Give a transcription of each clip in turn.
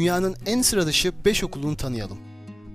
dünyanın en sıra dışı 5 okulunu tanıyalım.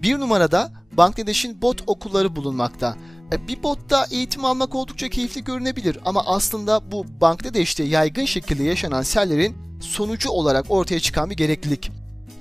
Bir numarada Bangladeş'in bot okulları bulunmakta. E, bir botta eğitim almak oldukça keyifli görünebilir ama aslında bu Bangladeş'te yaygın şekilde yaşanan sellerin sonucu olarak ortaya çıkan bir gereklilik.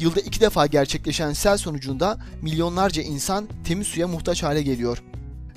Yılda iki defa gerçekleşen sel sonucunda milyonlarca insan temiz suya muhtaç hale geliyor.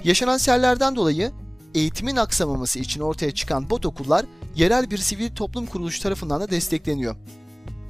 Yaşanan sellerden dolayı eğitimin aksamaması için ortaya çıkan bot okullar yerel bir sivil toplum kuruluşu tarafından da destekleniyor.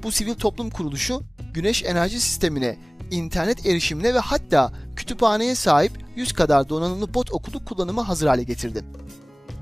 Bu sivil toplum kuruluşu güneş enerji sistemine, internet erişimine ve hatta kütüphaneye sahip 100 kadar donanımlı bot okulu kullanıma hazır hale getirdi.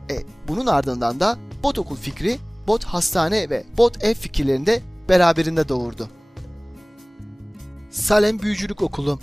E, bunun ardından da bot okul fikri, bot hastane ve bot ev fikirlerinde beraberinde doğurdu. Salem Büyücülük Okulu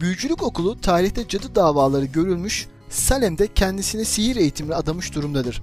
Büyücülük Okulu tarihte cadı davaları görülmüş, Salem'de kendisini sihir eğitimine adamış durumdadır.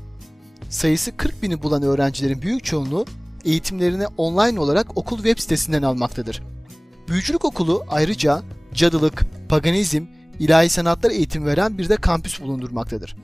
Sayısı 40 bini bulan öğrencilerin büyük çoğunluğu eğitimlerini online olarak okul web sitesinden almaktadır. Büyücülük Okulu ayrıca cadılık, paganizm, ilahi sanatlar eğitim veren bir de kampüs bulundurmaktadır.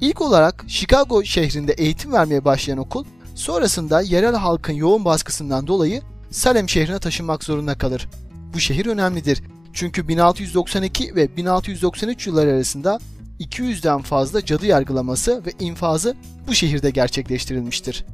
İlk olarak Chicago şehrinde eğitim vermeye başlayan okul, sonrasında yerel halkın yoğun baskısından dolayı Salem şehrine taşınmak zorunda kalır. Bu şehir önemlidir. Çünkü 1692 ve 1693 yılları arasında 200'den fazla cadı yargılaması ve infazı bu şehirde gerçekleştirilmiştir.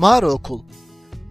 Mağara Okul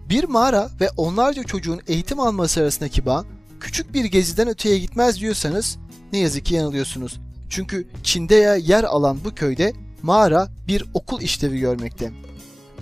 Bir mağara ve onlarca çocuğun eğitim alması arasındaki bağ küçük bir geziden öteye gitmez diyorsanız ne yazık ki yanılıyorsunuz. Çünkü Çin'de yer alan bu köyde mağara bir okul işlevi görmekte.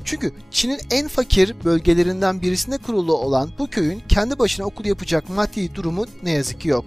Çünkü Çin'in en fakir bölgelerinden birisinde kurulu olan bu köyün kendi başına okul yapacak maddi durumu ne yazık ki yok.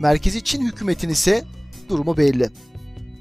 Merkezi Çin hükümetinin ise durumu belli.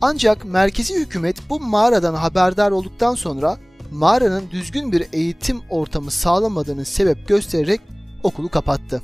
Ancak merkezi hükümet bu mağaradan haberdar olduktan sonra mağaranın düzgün bir eğitim ortamı sağlamadığını sebep göstererek okulu kapattı.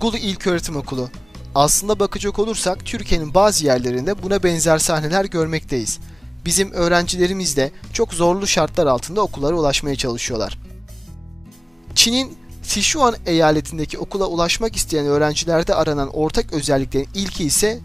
Gulu İlköğretim Okulu Aslında bakacak olursak Türkiye'nin bazı yerlerinde buna benzer sahneler görmekteyiz. Bizim öğrencilerimiz de çok zorlu şartlar altında okullara ulaşmaya çalışıyorlar. Çin'in Sichuan eyaletindeki okula ulaşmak isteyen öğrencilerde aranan ortak özelliklerin ilki ise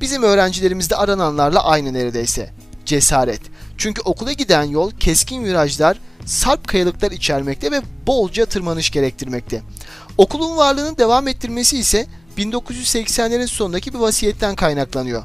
bizim öğrencilerimizde arananlarla aynı neredeyse. Cesaret. Çünkü okula giden yol keskin virajlar, sarp kayalıklar içermekte ve bolca tırmanış gerektirmekte. Okulun varlığını devam ettirmesi ise 1980'lerin sonundaki bir vasiyetten kaynaklanıyor.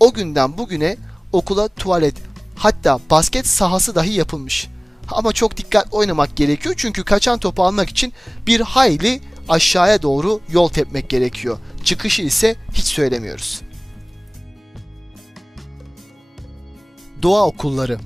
O günden bugüne okula tuvalet hatta basket sahası dahi yapılmış. Ama çok dikkat oynamak gerekiyor çünkü kaçan topu almak için bir hayli aşağıya doğru yol tepmek gerekiyor. Çıkışı ise hiç söylemiyoruz. Doğa okulları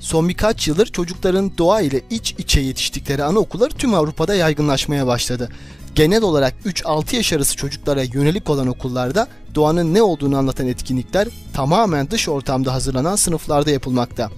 Son birkaç yıldır çocukların doğa ile iç içe yetiştikleri anaokulları tüm Avrupa'da yaygınlaşmaya başladı. Genel olarak 3-6 yaş arası çocuklara yönelik olan okullarda doğanın ne olduğunu anlatan etkinlikler tamamen dış ortamda hazırlanan sınıflarda yapılmakta.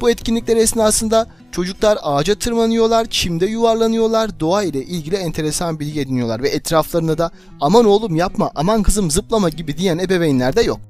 Bu etkinlikler esnasında çocuklar ağaca tırmanıyorlar, çimde yuvarlanıyorlar, doğa ile ilgili enteresan bilgi ediniyorlar ve etraflarında da aman oğlum yapma, aman kızım zıplama gibi diyen ebeveynler de yok.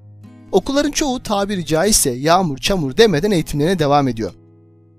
Okulların çoğu tabiri caizse yağmur çamur demeden eğitimlerine devam ediyor.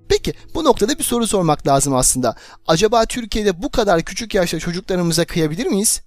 Peki bu noktada bir soru sormak lazım aslında. Acaba Türkiye'de bu kadar küçük yaşta çocuklarımıza kıyabilir miyiz?